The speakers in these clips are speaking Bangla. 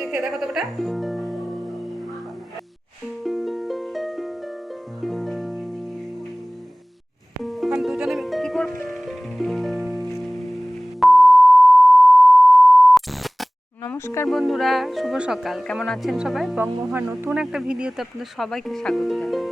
হয়েছে খেয়ে দেখো তো করব নমস্কার বন্ধুরা, শুভ সকাল। কেমন আছেন সবাই? বঙ্গমহার নতুন একটা ভিডিওতে আপনাদের সবাইকে স্বাগত জানাই।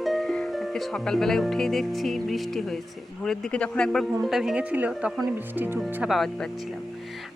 আজকে সকালবেলায় উঠেই দেখছি বৃষ্টি হয়েছে। ভোরের দিকে যখন একবার ঘুমটা ভেঙেছিল, তখনই বৃষ্টি ঝুপঝাপ আওয়াজ পাচ্ছিলাম।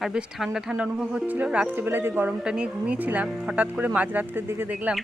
আর বেশ ঠান্ডা ঠান্ডা অনুভব হচ্ছিল। রাত্রেবেলায় যে গরমটা নিয়ে ঘুমিয়েছিলাম, হঠাৎ করে মাঝরাত্রের দিকে দেখলাম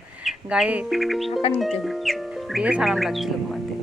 গায়ে ঢাকা নিতে হচ্ছে বেশ আরাম লাগছিল ঘুমাতে।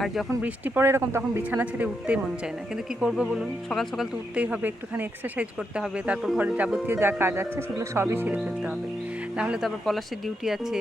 আর যখন বৃষ্টি পড়ে এরকম, তখন বিছানা ছেড়ে উঠতেই মন চায় না। কিন্তু কি করব বলুন? সকাল সকাল তো উঠতেই হবে, একটুখানি এক্সারসাইজ করতে হবে, তারপর ঘরের যাবতীয় যা কাজ আছে সেগুলো সবই সেরে ফেলতে হবে। নাহলে তো আবার পলাশের ডিউটি আছে,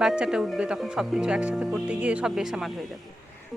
বাচ্চাটা উঠবে, তখন সব কিছু একসাথে করতে গিয়ে সব বেসামাল হয়ে যাবে।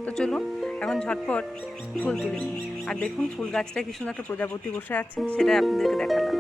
তো চলুন এখন ঝটপট ফুল তুলে। নিই আর দেখুন, ফুল গাছটায় কি সুন্দর একটা প্রজাপতি বসে আছে সেটাই আপনাদেরকে দেখালাম।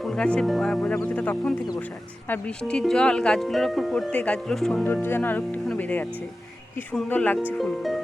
ফুল গাছে প্রজাপতিটা তখন থেকে বসে আছে। আর বৃষ্টির জল গাছগুলোর ওপর পড়তে, গাছগুলোর সৌন্দর্য যেন আরও একটুখানি বেড়ে গেছে। কি সুন্দর লাগছে ফুলগুলো।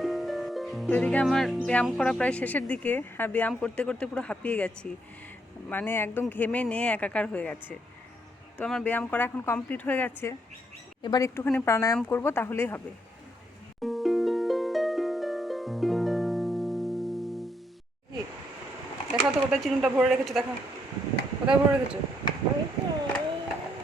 তো এদিকে আমার ব্যায়াম করা প্রায় শেষের দিকে, আর ব্যায়াম করতে করতে পুরো হাঁপিয়ে গেছি। মানে একদম ঘেমে নিয়ে একাকার হয়ে গেছে। তো আমার ব্যায়াম করা এখন কমপ্লিট হয়ে গেছে। এবার একটুখানি প্রাণায়াম করব, তাহলেই হবে। দেখো তো কোথায় চিরুনটা ভরে রেখেছো? দেখো। কোথায় ভরে রেখেছো?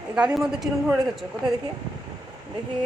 এই গাড়ির মধ্যে চিরুন ভরে রেখেছো? কোথায় দেখি? দেখি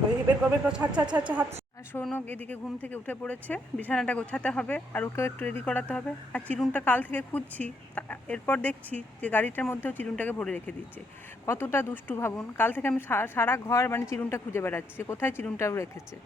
দেখি বের করবে একটু ছাড় ছাড় ছাড় হাত আর সৌনক এদিকে ঘুম থেকে উঠে পড়েছে। বিছানাটা গোছাতে হবে আর ওকেও একটু রেডি করাতে হবে। আর চিরুনটা কাল থেকে খুঁজছি তা- এরপর দেখছি যে গাড়িটার মধ্যেও চিরুনটাকে ভরে রেখে দিচ্ছে কতটা দুষ্টু ভাবুন। কাল থেকে আমি সা- সারা ঘর মানে চিরুনটা খুঁজে বেড়াচ্ছি যে কোথায় চিরুনটা রেখেছে।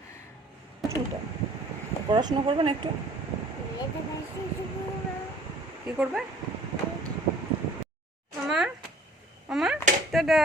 পড়াশোনা করবে না একটু? কি করবে? মামা মামা দাদা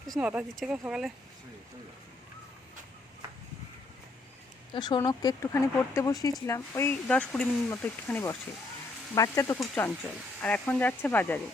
কৃষ্ণ বাতাস দিচ্ছে গো সকালে। তো সৌনককে একটুখানি পড়তে বসিয়েছিলাম, ওই দশ কুড়ি মিনিট মতো একটুখানি বসে। বাচ্চা তো খুব চঞ্চল, আর এখন যাচ্ছে বাজারে।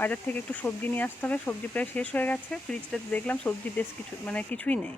বাজার থেকে একটু সবজি নিয়ে আসতে হবে, সবজি প্রায় শেষ হয়ে গেছে। ফ্রিজটাতে দেখলাম, সবজি বেশ কিছু মানে কিছুই নেই।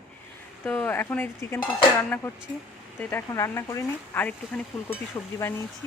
তো এখন এই চিকেন কষা রান্না করছি, তো এটা এখন রান্না করিনি আর একটুখানি ফুলকপি সবজি বানিয়েছি।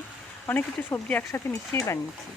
অনেক কিছু সবজি একসাথে মিশিয়েই বানিয়েছি।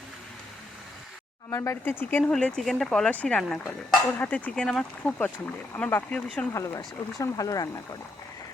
আমার বাড়িতে চিকেন হলে চিকেনটা পলাশি রান্না করে। ওর হাতে চিকেন আমার খুব পছন্দের। আমার বাপিও ভীষণ ভালোবাসে। ও ভীষণ ভালো রান্না করে।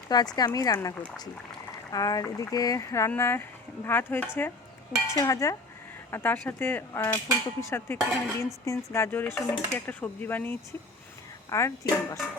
তো আজকে আমিই রান্না করছি। আর এদিকে রান্না ভাত হয়েছে, উচ্ছে ভাজা। আর তার সাথে ফুলকপির সাথে একটুখানি বিনস টিনস, গাজর এসব মিশিয়ে একটা সবজি বানিয়েছি। আর চিকেন কষা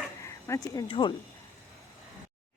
মানে ঝোল।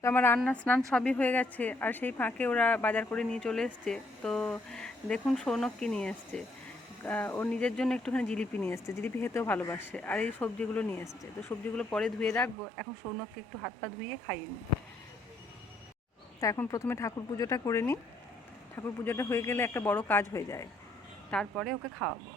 তো আমার রান্না স্নান সবই হয়ে গেছে, আর সেই ফাঁকে ওরা বাজার করে নিয়ে চলে এসছে। তো দেখুন সৌনক কি নিয়ে এসছে। ও নিজের জন্য একটুখানি জিলিপি নিয়ে এসছে, জিলিপি খেতেও ভালোবাসে, আর এই সবজিগুলো নিয়ে এসছে। তো সবজিগুলো পরে ধুয়ে রাখব, এখন সৌনককে একটু হাত পা ধুয়ে খাইয়ে নিই। তো এখন প্রথমে ঠাকুর পুজোটা করে নিই। ঠাকুর পুজোটা হয়ে গেলে একটা বড় কাজ হয়ে যায়, তারপরে ওকে খাওয়াবো।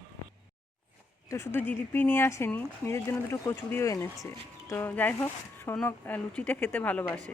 তো শুধু জিলিপি নিয়ে আসেনি, নিজের জন্য দুটো কচুরিও এনেছে। তো যাই হোক, সৌনক লুচিটা খেতে ভালোবাসে।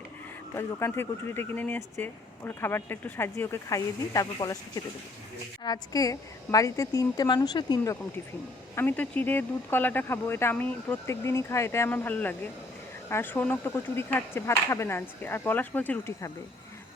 তো আজ দোকান থেকে কচুরিটা কিনে নিয়ে এসছে। ওর খাবারটা একটু সাজিয়ে ওকে খাইয়ে দিই, তারপর পলাশকে খেতে দেবো। আর আজকে বাড়িতে তিনটে মানুষের তিন রকম টিফিন। আমি তো চিড়ে, দুধ, কলাটা খাব, এটা আমি প্রত্যেক দিনই খাই, এটাই আমার ভালো লাগে। আর সৌনক তো কচুরি খাচ্ছে, ভাত খাবে না আজকে। আর পলাশ বলছে রুটি খাবে।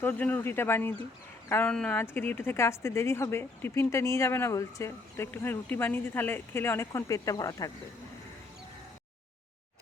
তোর জন্য রুটিটা বানিয়ে দিই। কারণ আজকে ডিউটি থেকে আসতে দেরি হবে টিফিনটা নিয়ে যাবে না বলছে। তো একটুখানি রুটি বানিয়ে দিই তাহলে খেলে অনেকক্ষণ পেটটা ভরা থাকবে।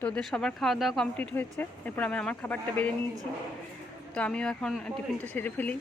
তো ওদের সবার খাওয়া দাওয়া কমপ্লিট হয়েছে। এরপর আমি আমার খাবারটা বেড়ে নিয়েছি। তো আমিও এখন টিফিনটা সেরে ফেলি।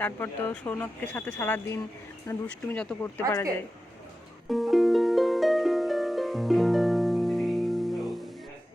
তারপর তো সৌনকের সাথে সারা দিন মানে দুষ্টুমি যত করতে পারা যায়।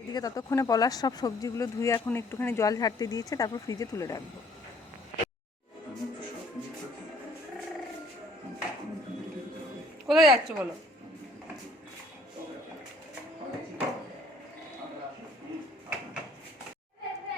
এদিকে ততক্ষণে পলাশ সব সবজিগুলো ধুয়ে এখন একটুখানি জল ঝাড়তে দিয়েছে তারপর ফ্রিজে তুলে রাখব। কোথায় যাচ্ছ, বলো।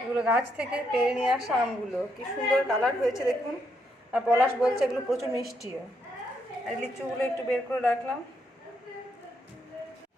এগুলো গাছ থেকে পেরে নিয়ে আসা আমগুলো, কি সুন্দর কালার হয়েছে দেখুন। আর পলাশ বলছে এগুলো প্রচুর মিষ্টিও। আর লিচুগুলো একটু বের করে রাখলাম।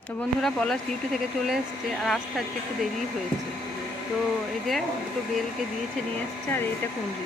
তো বন্ধুরা, পলাশ ডিউটি থেকে চলে এসছে, আর আসতে আজকে একটু দেরি হয়েছে। তো এই যে দুটো বেলকে দিয়েছে, নিয়ে এসছে, আর এইটা কুঞ্জি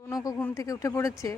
কোনোকে ঘুম থেকে উঠে পড়েছে।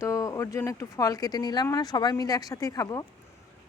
তো ওর জন্য একটু ফল কেটে নিলাম মানে সবাই মিলে একসাথেই খাব।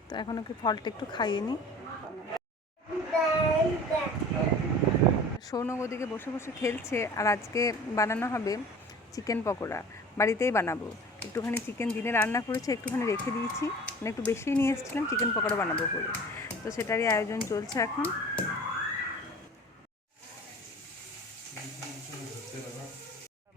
তো এখন ওকে ফলটা একটু খাইয়ে নিই সৌনক ওদিকে বসে বসে খেলছে, আর আজকে বানানো হবে চিকেন পকোড়া। বাড়িতেই বানাবো। একটুখানি চিকেন দিনে রান্না করেছে, একটুখানি রেখে দিয়েছি। মানে একটু বেশিই নিয়ে এসেছিলাম, চিকেন পকোড়া বানাবো বলে। তো সেটারই আয়োজন চলছে এখন।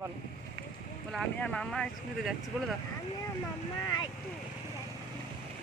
বলো বলো আমি আর মামা একসঙ্গে যাচ্ছি বলে দাও।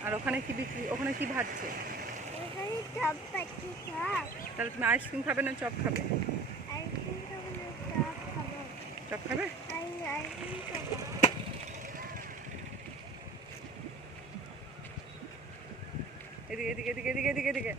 আর ওখানে কি বিক্রি ওখানে কি ভাজছে? তাহলে তুমি আইসক্রিম খাবে না চপ খাবে? চপ খাব। এদিকে এদিকে এদিকে এদিকে এদিকে এদিকে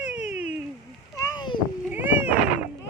এই, এই এই।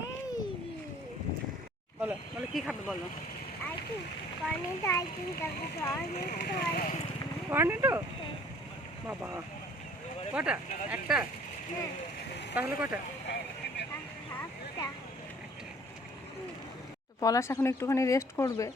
এই বলো বলো কি খাবে বলো আইসক্রিম বাবা। কটা? একটা? তাহলে কটা? পলাশ এখন একটুখানি রেস্ট করবে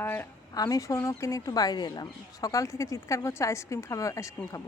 আর আমি সৌনককে নিয়ে একটু বাইরে এলাম। সকাল থেকে চিৎকার করছে আইসক্রিম খাব আইসক্রিম খাব।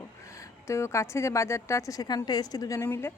তো কাছে যে বাজারটা আছে সেখানটা এসছি দুজনে মিলে।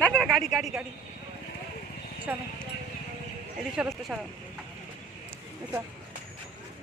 না না গাড়ি গাড়ি গাড়ি। চলো। এদিক চলো তো চলো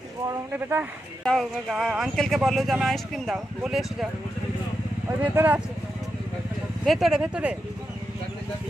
এটা গরম রে বেটা। দাও আঙ্কেলকে বলো যে আমি আইসক্রিম দাও। বলে এসে যাও। ওই ভেতরে আছে ভেতরে ভেতরে।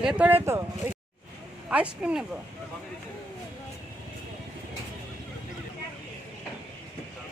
ভেতরে তো। আইসক্রিম নেব।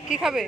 কি খাবে?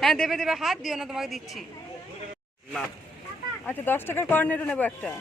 হ্যাঁ দেবে দেবে। হাত দিও না তোমাকে দিচ্ছি। আচ্ছা দশ টাকার কর্নেটো নেব একটা।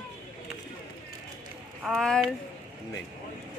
আর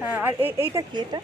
হ্যাঁ আর এই এইটা কি এটা?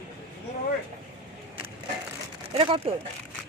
এটা কত?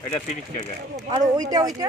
এটা তিরিশ টাকা। আর ওইটা ওইটা?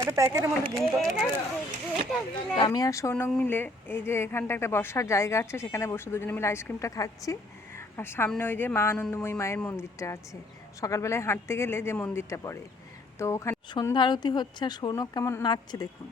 একটা প্যাকেটের মধ্যে দিন তো। আমি আর সৌনক মিলে এই যে এখানটা একটা বসার জায়গা আছে সেখানে বসে দুজনে মিলে আইসক্রিমটা খাচ্ছি। আর সামনে ওই যে মা আনন্দময়ী মায়ের মন্দিরটা আছে। সকালবেলায় হাঁটতে গেলে যে মন্দিরটা পড়ে। তো ওখানে সন্ধ্যা আরতি হচ্ছে আর সৌনক কেমন নাচছে দেখুন।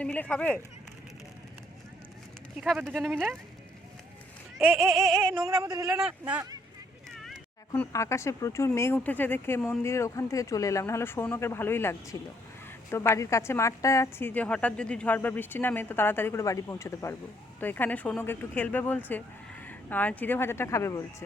দুজনে মিলে খাবে? কি খাবে দুজনে মিলে? এ এ এ এ, নোংরা মধ্যে ঢেলো না না। এখন আকাশে প্রচুর মেঘ উঠেছে দেখে মন্দিরের ওখান থেকে চলে এলাম, নাহলে সৌনকের ভালোই লাগছিল। তো বাড়ির কাছে মাঠটায় আছি যে হঠাৎ যদি ঝড় বা বৃষ্টি নামে তো তাড়াতাড়ি করে বাড়ি পৌঁছতে পারব। তো এখানে সৌনক একটু খেলবে বলছে, আর চিড়ে ভাজাটা খাবে বলছে।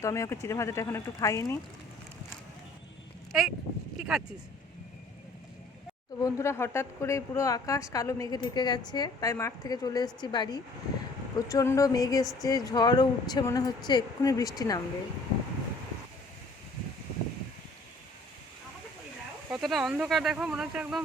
তো আমি ওকে চিড়ে ভাজাটা এখন একটু খাইয়ে এই, কি খাচ্ছিস? তো বন্ধুরা হঠাৎ করে পুরো আকাশ কালো মেঘে ঢেকে গেছে, তাই মাঠ থেকে চলে এসেছি বাড়ি। প্রচণ্ড মেঘ এসছে, ঝড়ও উঠছে, মনে হচ্ছে এক্ষুনি বৃষ্টি নামবে। কতটা অন্ধকার দেখো, মনে হচ্ছে একদম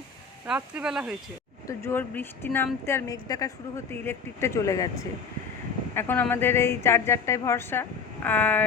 রাত্রিবেলা হয়েছে। তো জোর বৃষ্টি নামতে আর মেঘ ডাকা শুরু হতে ইলেকট্রিকটা চলে গেছে। এখন আমাদের এই চার্জারটাই ভরসা। আর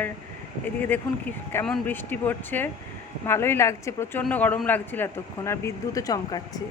এদিকে দেখুন কি, কেমন বৃষ্টি পড়ছে। ভালোই লাগছে, প্রচণ্ড গরম লাগছিল এতক্ষণ, আর বিদ্যুৎও চমকাচ্ছে।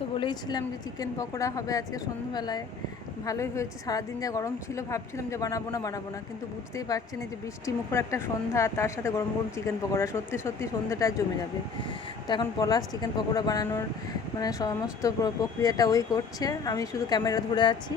তো বলেইছিলাম যে চিকেন পকোড়া হবে আজকে সন্ধ্যাবেলায় ভালোই হয়েছে, সারাদিন যা গরম ছিল ভাবছিলাম যে বানাবো না বানাবো না, কিন্তু বুঝতেই পারছি না যে বৃষ্টি মুখর একটা সন্ধ্যা তার সাথে গরম গরম চিকেন পকোড়া, সত্যি সত্যি সন্ধ্যাটা জমে যাবে। তো এখন পলাশ চিকেন পকোড়া বানানোর মানে সমস্ত প্রক্রিয়াটা ওই করছে, আমি শুধু ক্যামেরা ধরে আছি।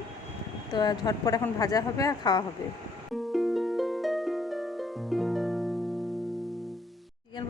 তো ঝটপট এখন ভাজা হবে আর খাওয়া হবে।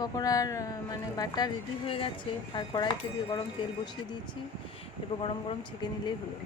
পকোড়ার মানে বাটার রেডি হয়ে গেছে। আর কড়াইতে দিয়ে গরম তেল বসিয়ে দিয়েছি, এরপর গরম গরম ছেঁকে নিলেই হলো।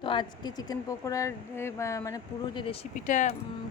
তো আজকে চিকেন পকোড়ার মানে পুরো যে রেসিপিটা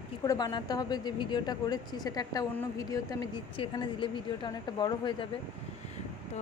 কী করে বানাতে হবে, যে ভিডিওটা করেছি, সেটা একটা অন্য ভিডিওতে আমি দিচ্ছি। এখানে দিলে ভিডিওটা অনেকটা বড় হয়ে যাবে। তো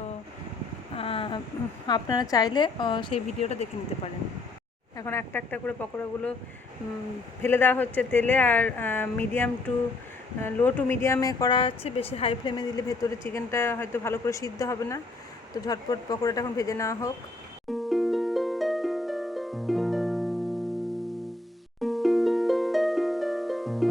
আপনারা চাইলে সেই ভিডিওটা দেখে নিতে পারেন। এখন একটা একটা করে পকোড়াগুলো ফেলে দেওয়া হচ্ছে তেলে। আর মিডিয়াম টু লো টু মিডিয়ামে করা হচ্ছে বেশি হাই ফ্লেমে দিলে ভেতরে চিকেনটা হয়তো ভালো করে সিদ্ধ হবে না। তো ঝটপট পকোড়াটা এখন ভেজে নেওয়া হোক।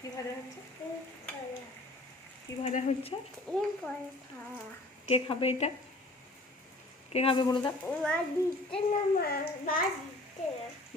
কি ভাজা হচ্ছে? কি ভাজা হচ্ছে? খাবে এটা? কে খাবে বলো দাও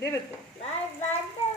দেবে তো মা মা দাও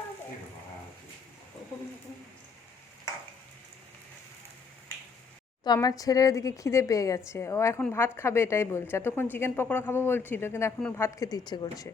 তো আমার ছেলের এদিকে খিদে পেয়ে গেছে। ও এখন ভাত খাবে এটাই বলছে। এতক্ষণ চিকেন পকোড়া খাব বলছিল, কিন্তু এখন ওর ভাত খেতে ইচ্ছে করছে।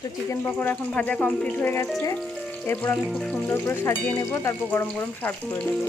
তো চিকেন পকোড়া এখন ভাজা কমপ্লিট হয়ে গেছে। এরপর আমি খুব সুন্দর করে সাজিয়ে নেব, তারপর গরম গরম সার্ভ করে নেব।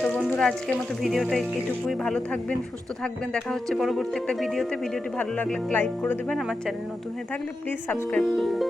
তো বন্ধুরা, আজকের মতো ভিডিওটা এটুকুই। ভালো থাকবেন, সুস্থ থাকবেন। দেখা হচ্ছে পরবর্তী একটা ভিডিওতে। ভিডিওটি ভালো লাগলে লাইক করে দেবেন। আমার চ্যানেল নতুন হয়ে থাকলে প্লিজ সাবস্ক্রাইব করবেন।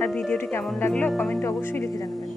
আর ভিডিওটি কেমন লাগল কমেন্টে অবশ্যই লিখে জানাবেন।